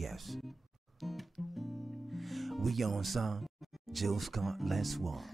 Yes. We on song. Jill Scott, let's walk.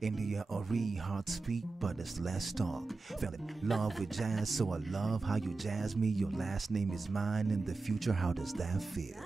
India Arie hard speak, but it's less talk. Fell in love with jazz, so I love how you jazz me. Your last name is mine. In the future, how does that feel?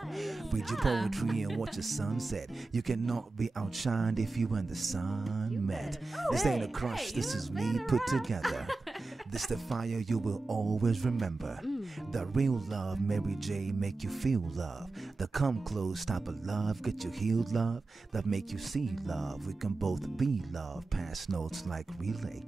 Read your poetry and watch the sunset. You cannot be outshined if you and the sun met. This ain't a crush, this is me put together. This the fire you will always remember. Mm. The real love, Mary J, make you feel love. The come close type of love, get you healed love. That make you see love. We can both be love. Pass notes like relay.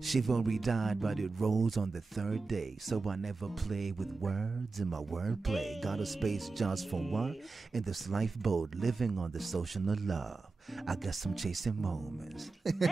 Chivalry died, but it rose on the third day. So I never play with words in my wordplay. Got a space just for one In this lifeboat, living on the ocean of love. I got some chasing moments.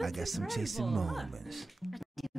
I got some chasing moments.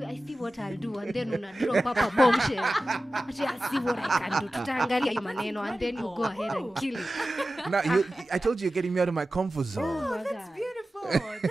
I see what I'll do and then una drop up a bombshell. Ati I see what I can do. Tutaangalia hiyo maneno and then you go ahead and kill it. Now, you, I told you you're getting me out of my comfort oh, zone. Oh my That's beautiful.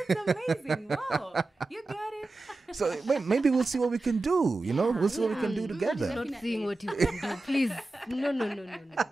That's amazing. Wow. You got it. So wait, maybe we'll see what we can do. You know, we'll see what we can do mm. together. Not seeing what you can do. Please. No, no, no, no, no.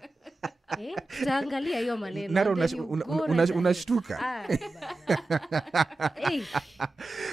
Eh? Tutaangalia hiyo maneno. Unashtuka. Ah.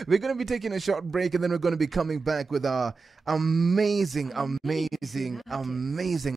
We're going to be taking a short break and then we're going to be coming back with our amazing, amazing, amazing